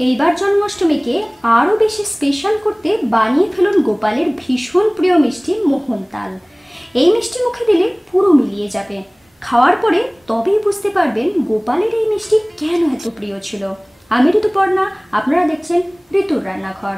এইবার জন্মাষ্টমীকে আরও বেশি স্পেশাল করতে বানিয়ে ফেলুন গোপালের ভীষণ প্রিয় মিষ্টি মোহনতাল এই মিষ্টি মুখে দিলে পুরো মিলিয়ে যাবে। খাওয়ার পরে তবেই বুঝতে পারবেন গোপালের এই মিষ্টি কেন এত প্রিয় ছিল। আমি ঋতুপর্ণা, আপনারা দেখছেন ঋতুর রান্নাঘর।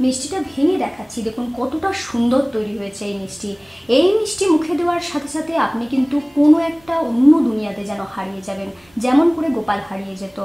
মিষ্টিটা ভেঙে দেখাচ্ছি, দেখুন কতটা সুন্দর তৈরি হয়েছে এই মিষ্টি। এই মিষ্টি মুখে দেওয়ার সাথে সাথে আপনি কিন্তু কোনো একটা অন্য দুনিয়াতে যেন হারিয়ে যাবেন, যেমন করে গোপাল হারিয়ে যেত।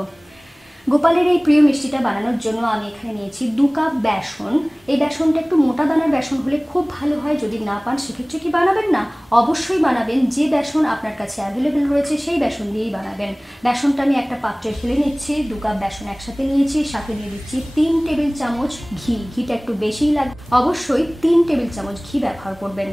গোপালের এই প্রিয় মিষ্টিটা বানানোর জন্য আমি এখানে নিয়েছি দু কাপ বেসন। এই বেসনটা একটু মোটা দানার বেসন হলে খুব ভালো হয়। যদি না পান, সেক্ষেত্রে কি বানাবেন না? অবশ্যই বানাবেন। যে বেসন আপনার কাছে অ্যাভেলেবেল রয়েছে, সেই বেসন দিয়েই বানাবেন। বেসনটা আমি একটা পাত্রে ঢেলে নিচ্ছি। দু কাপ বেসন একসাথে নিয়েছি। সাথে দিয়ে দিচ্ছি তিন টেবিল চামচ ঘি। ঘিটা একটু বেশিই লাগবে। অবশ্যই তিন টেবিল চামচ ঘি ব্যবহার করবেন।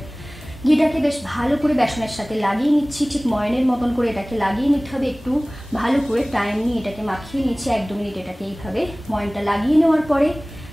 ঘিটাকে বেশ ভালো করে বেসনের সাথে লাগিয়ে নিচ্ছি, ঠিক ময়নের মতন করে এটাকে লাগিয়ে নিতে হবে, একটু ভালো করে টাইম নিয়ে এটাকে মাখিয়ে নিচ্ছি এক দু মিনিট এটাকে এইভাবে ময়নটা লাগিয়ে নেওয়ার পরে।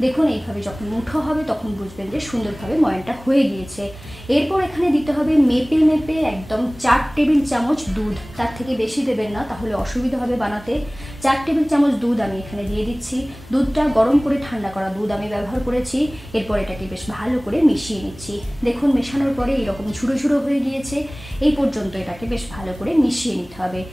দেখুন, এইভাবে যখন মুঠো হবে, তখন বুঝবেন যে সুন্দরভাবে ময়নটা হয়ে গিয়েছে। এরপর এখানে দিতে হবে মেপে মেপে একদম চার টেবিল চামচ দুধ। তার থেকে বেশি দেবেন না, তাহলে অসুবিধা হবে বানাতে। চার টেবিল চামচ দুধ আমি এখানে দিয়ে দিচ্ছি। দুধটা গরম করে ঠান্ডা করা দুধ আমি ব্যবহার করেছি। এরপর এটাকে বেশ ভালো করে মিশিয়ে নিচ্ছি। দেখুন, মেশানোর পরে এরকম ঝুড়ো ঝুড়ো হয়ে গিয়েছে। এই পর্যন্ত এটাকে বেশ ভালো করে মিশিয়ে নিতে হবে।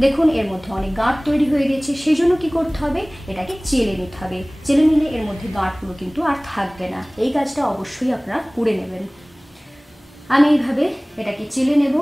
দেখুন, এর মধ্যে অনেক গাঁট তৈরি হয়ে গেছে, সেই জন্য কী করতে হবে? এটাকে চেলে নিতে হবে। চেলে নিলে এর মধ্যে গাঁটগুলো কিন্তু আর থাকবে না। এই কাজটা অবশ্যই আপনারা করে নেবেন। আমি এইভাবে এটাকে চেলে নেব।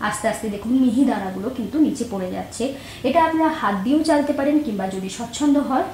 আস্তে আস্তে দেখুন, মিহি দানাগুলো কিন্তু নিচে পড়ে যাচ্ছে। এটা আপনারা হাত দিয়েও চালতে পারেন কিংবা যদি স্বচ্ছন্দ হয়,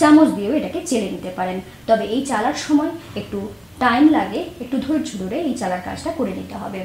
চামচ দিয়েও এটাকে চেলে নিতে পারেন। তবে এই চালার সময় একটু টাইম লাগে, একটু ধৈর্য ধরে এই চালার কাজটা করে নিতে হবে।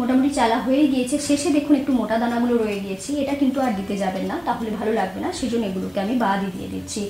মোটামুটি চালা হয়ে গিয়েছে। শেষে দেখুন একটু মোটা দানাগুলো রয়ে গিয়েছি। এটা কিন্তু আর দিতে যাবেন না, তাহলে ভালো লাগবে না। সেজন্য এগুলোকে আমি বাদই দিয়ে দিচ্ছি।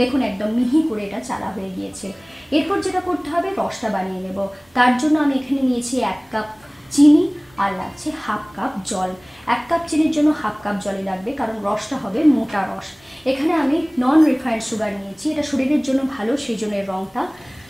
দেখুন একদম মিহি করে এটা চালা হয়ে গিয়েছে। এরপর যেটা করতে হবে, রসটা বানিয়ে নেব। তার জন্য আমি এখানে নিয়েছি এক কাপ চিনি আর লাগছে হাফ কাপ জল। এক কাপ চিনির জন্য হাফ কাপ জলই লাগবে, কারণ রসটা হবে মোটা রস। এখানে আমি নন রিফাইন্ড সুগার নিয়েছি। এটা শরীরের জন্য ভালো, সেই জন্য রঙটা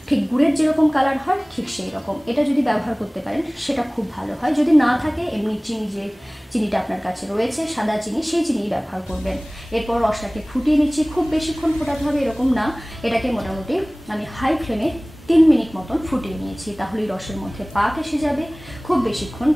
ঠিক গুড়ের যেরকম কালার হয়, ঠিক সেই রকম এটা যদি ব্যবহার করতে পারেন, সেটা খুব ভালো হয়। যদি না থাকে, এমনি চিনি যে চিনিটা আপনার কাছে রয়েছে, সাদা চিনি, সেই চিনি ব্যবহার করবেন। এরপর রসটাকে ফুটিয়ে নিচ্ছি। খুব বেশিক্ষণ ফোটাতে হবে এরকম না। এটাকে মোটামুটি আমি হাই ফ্লেমে তিন মিনিট মতন ফুটিয়ে নিয়েছি। তাহলেই রসের মধ্যে পাক এসে যাবে। খুব বেশিক্ষণ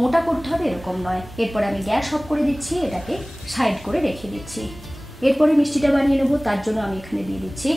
মোটা করতে হবে এরকম নয়। এরপরে আমি গ্যাস অফ করে দিচ্ছি, এটাকে সাইড করে রেখে দিচ্ছি। এরপরে মিষ্টিটা বানিয়ে নেব। তার জন্য আমি এখানে দিয়ে দিচ্ছি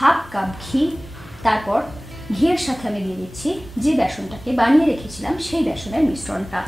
হাফ কাপ ঘি। তারপর ঘিয়ের সাথে আমি দিয়ে দিচ্ছি যে বেসনটাকে বানিয়ে রেখেছিলাম, সেই বেসনের মিশ্রণটা।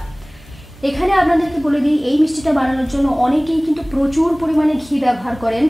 এখানে আপনাদেরকে বলে দিই, এই মিষ্টিটা বানানোর জন্য অনেকেই কিন্তু প্রচুর পরিমাণে ঘি ব্যবহার করেন।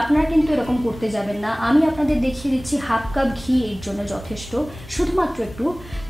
আপনারা কিন্তু এরকম করতে যাবেন না। আমি আপনাদের দেখিয়ে দিচ্ছি হাফ কাপ ঘি, এর জন্য যথেষ্ট। শুধুমাত্র একটু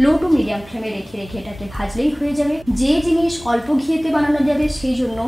লো টু মিডিয়াম ফ্লেমে রেখে রেখে এটাকে ভাজলেই হয়ে যাবে। যে জিনিস অল্প ঘিয়েতে বানানো যাবে, সেই জন্য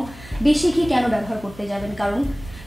বেশি ঘি কেন ব্যবহার করতে যাবেন? কারণ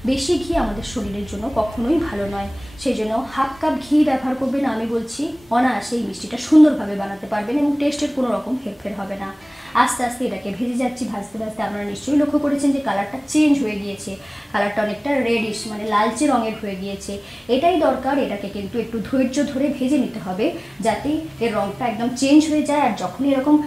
বেশি ঘি আমাদের শরীরের জন্য কখনোই ভালো নয়। সেই জন্য হাফ কাপ ঘি ব্যবহার করবেন আমি বলছি, অনায়াসে এই মিষ্টিটা সুন্দরভাবে বানাতে পারবেন এবং টেস্টের কোনো রকম হেরফের হবে না। আস্তে আস্তে এটাকে ভেজে যাচ্ছি, ভাজতে ভাজতে আপনারা নিশ্চয়ই লক্ষ্য করেছেন যে কালারটা চেঞ্জ হয়ে গিয়েছে। কালারটা অনেকটা রেডিশ মানে লালচে রঙের হয়ে গিয়েছে। এটাই দরকার, এটাকে কিন্তু একটু ধৈর্য ধরে ভেজে নিতে হবে যাতে এর রঙটা একদম চেঞ্জ হয়ে যায়। আর যখনই এরকম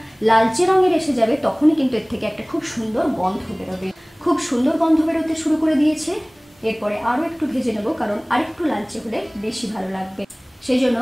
লালচে রঙের এসে যাবে, তখনই কিন্তু এর থেকে একটা খুব সুন্দর গন্ধ বেরোবে। খুব সুন্দর গন্ধ বেরোতে শুরু করে দিয়েছে। এরপরে আরও একটু ভেজে নেব, কারণ আরেকটু লালচে হলে বেশি ভালো লাগবে। সেই জন্য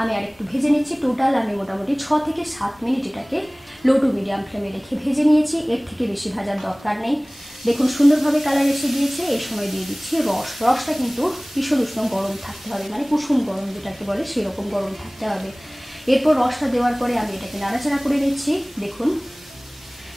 আমি আরেকটু ভেজে নিচ্ছি। টোটাল আমি মোটামুটি ছ থেকে সাত মিনিট এটাকে লো টু মিডিয়াম ফ্লেমে রেখে ভেজে নিয়েছি। এর থেকে বেশি ভাজার দরকার নেই। দেখুন, সুন্দরভাবে কালার এসে গিয়েছে। এই সময় দিয়ে দিচ্ছি রস। রসটা কিন্তু ভীষণ উষ্ণ গরম থাকতে হবে। মানে কুসুম গরম যেটাকে বলে, সেরকম গরম থাকতে হবে। এরপর রসটা দেওয়ার পরে আমি এটাকে নাড়াচাড়া করে নিচ্ছি। দেখুন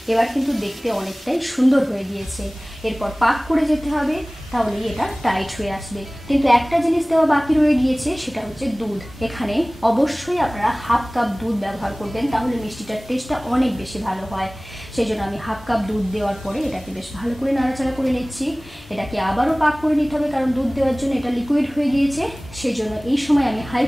এবার কিন্তু দেখতে অনেকটাই সুন্দর হয়ে গিয়েছে। এরপর পাক করে যেতে হবে, তাহলেই এটা টাইট হয়ে আসবে। কিন্তু একটা জিনিস দেওয়া বাকি রয়ে গিয়েছে, সেটা হচ্ছে দুধ। এখানে অবশ্যই আপনারা হাফ কাপ দুধ ব্যবহার করবেন, তাহলে মিষ্টিটার টেস্টটা অনেক বেশি ভালো হয়। সেই জন্য আমি হাফ কাপ দুধ দেওয়ার পরে এটাকে বেশ ভালো করে নাড়াচাড়া করে নিচ্ছি। এটাকে আবারও পাক করে নিতে হবে, কারণ দুধ দেওয়ার জন্য এটা লিকুইড হয়ে গিয়েছে। সেই জন্য এই সময় আমি হাই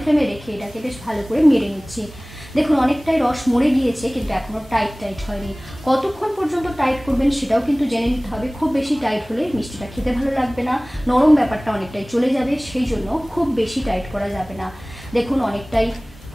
ফ্লেমে রেখে এটাকে বেশ ভালো করে মেরে নিচ্ছি। দেখুন, অনেকটাই রস মরে গিয়েছে, কিন্তু এখনও টাইট টাইট হয়নি। কতক্ষণ পর্যন্ত টাইট করবেন সেটাও কিন্তু জেনে নিতে হবে। খুব বেশি টাইট হলে মিষ্টিটা খেতে ভালো লাগবে না, নরম ব্যাপারটা অনেকটাই চলে যাবে, সেই জন্য খুব বেশি টাইট করা যাবে না। দেখুন, অনেকটাই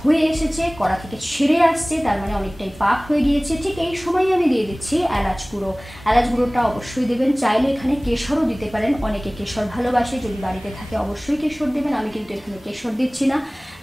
হয়ে এসেছে, কড়া থেকে ছেড়ে আসছে, তার মানে অনেকটাই পাক হয়ে গিয়েছে। ঠিক এই সময় আমি দিয়ে দিচ্ছি এলাচ গুঁড়ো। এলাচ গুঁড়োটা অবশ্যই দেবেন, চাইলে এখানে কেশরও দিতে পারেন। অনেকে কেশর ভালোবাসে, যদি বাড়িতে থাকে অবশ্যই কেশর দেবেন। আমি কিন্তু এখানে কেশর দিচ্ছি না।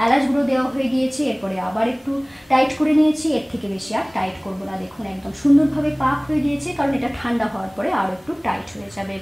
এলাচ গুঁড়ো দেওয়া হয়ে গিয়েছে, এরপরে আবার একটু টাইট করে নিয়েছি। এর থেকে বেশি আর টাইট করব না। দেখুন, একদম সুন্দরভাবে পাক হয়ে গিয়েছে, কারণ এটা ঠান্ডা হওয়ার পরে আরও একটু টাইট হয়ে যাবে।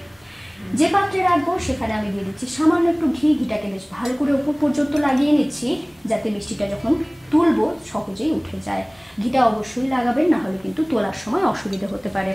যে পাত্রে রাখব, সেখানে আমি দিয়ে দিচ্ছি সামান্য একটু ঘি। ঘিটাকে বেশ ভালো করে উপর পর্যন্ত লাগিয়ে নিচ্ছি, যাতে মিষ্টিটা যখন তুলবো, সহজেই উঠে যায়। ঘিটা অবশ্যই লাগাবেন, না হলে কিন্তু তোলার সময় অসুবিধা হতে পারে।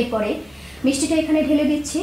এরপরে মিষ্টিটা এখানে ঢেলে দিচ্ছি।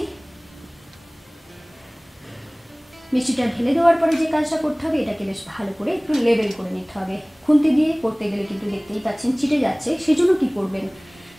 মিষ্টিটা ঢেলে দেওয়ার পরে যে কাজটা করতে হবে, এটাকে বেশ ভালো করে একটু লেবেল করে নিতে হবে। খুন্তি দিয়ে করতে গেলে কিন্তু দেখতেই পাচ্ছেন, চিটে যাচ্ছে। সেজন্য কি করবেন?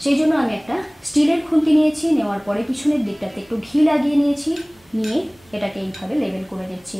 সেই জন্য আমি একটা স্টিলের খুন্তি নিয়েছি, নেওয়ার পরে পিছনের দিকটাতে একটু ঘি লাগিয়ে নিয়েছি, নিয়ে এটাকে এইভাবে লেবেল করে দিচ্ছি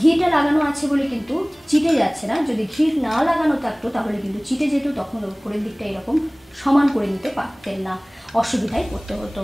ঘিটা লাগানো আছে বলে কিন্তু চিটে যাচ্ছে না। যদি ঘি না লাগানো থাকতো তাহলে কিন্তু চিটে যেত, তখন উপরের দিকটা এরকম সমান করে নিতে পারতেন না। অসুবিধায় পড়তে হতো।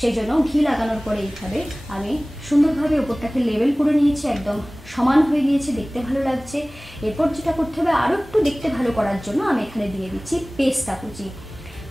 সেই জন্য ঘি লাগানোর পরে এইভাবে আমি সুন্দরভাবে ওপরটাকে লেবেল করে নিয়েছি, একদম সমান হয়ে গিয়েছে, দেখতে ভালো লাগছে। এরপর যেটা করতে হবে আরও একটু দেখতে ভালো করার জন্য আমি এখানে দিয়ে দিচ্ছি পেস্তা কুচি।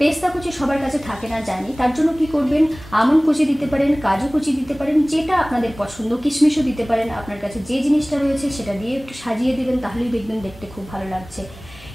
পেস্তা কুচি সবার কাছে থাকে না, জানি। তার জন্য কি করবেন? আমন কুচি দিতে পারেন, কাজু কুচি দিতে পারেন, যেটা আপনাদের পছন্দ, কিশমিশও দিতে পারেন। আপনার কাছে যে জিনিসটা রয়েছে সেটা দিয়ে একটু সাজিয়ে দেবেন, তাহলেই দেখবেন দেখতে খুব ভালো লাগছে।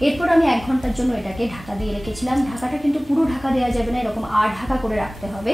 এরপর আমি এক ঘণ্টার জন্য এটাকে ঢাকা দিয়ে রেখেছিলাম। ঢাকাটা কিন্তু পুরো ঢাকা দেওয়া যাবে না, এরকম আর ঢাকা করে রাখতে হবে।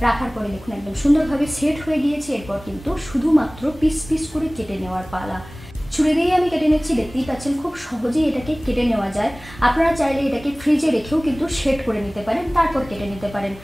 রাখার পরে দেখুন, একদম সুন্দরভাবে সেট হয়ে গিয়েছে। এরপর কিন্তু শুধুমাত্র পিস পিস করে কেটে নেওয়ার পালা। ছুরি দিয়ে আমি কেটে নিচ্ছি, দেখতেই পাচ্ছেন খুব সহজেই এটাকে কেটে নেওয়া যায়। আপনারা চাইলে এটাকে ফ্রিজে রেখেও কিন্তু সেট করে নিতে পারেন, তারপর কেটে নিতে পারেন।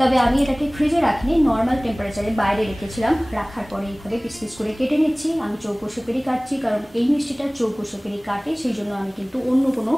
তবে আমি এটাকে ফ্রিজে রাখিনি নর্মাল টেম্পারেচারে বাইরে রেখেছিলাম, রাখার পরে এইভাবে পিস পিস করে কেটে নিচ্ছি। আমি চৌকো পেরি কাটছি, কারণ এই মিষ্টিটা চৌকো পেরি কাটে, সেই জন্য আমি কিন্তু অন্য কোনো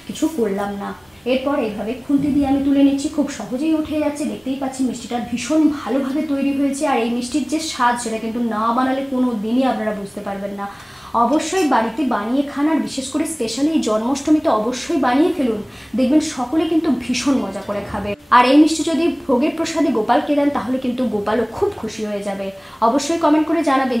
কিছু করলাম না। এরপর এইভাবে খুন্তি দিয়ে আমি তুলে নিচ্ছি, খুব সহজেই উঠে যাচ্ছে, দেখতেই পাচ্ছি মিষ্টিটা ভীষণ ভালোভাবে তৈরি হয়েছে। আর এই মিষ্টির যে স্বাদ, সেটা কিন্তু না বানালে কোনো দিনই আপনারা বুঝতে পারবেন না। অবশ্যই বাড়িতে বানিয়ে খান আর বিশেষ করে স্পেশালি এই জন্মাষ্টমীতে অবশ্যই বানিয়ে ফেলুন। দেখবেন সকলে কিন্তু ভীষণ মজা করে খাবে। আর এই মিষ্টি যদি ভোগের প্রসাদে গোপালকে দেন, তাহলে কিন্তু গোপালও খুব খুশি হয়ে যাবে। অবশ্যই কমেন্ট করে জানাবেন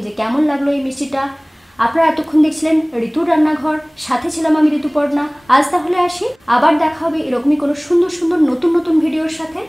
যে কেমন লাগল এই মিষ্টিটা। আপনারা এতক্ষণ দেখছিলেন ঋতুর রান্নাঘর, সাথে ছিলাম আমি ঋতুপর্ণা আজ তাহলে আসি। আবার দেখা হবে এরকমই কোনো সুন্দর সুন্দর নতুন নতুন ভিডিওর সাথে।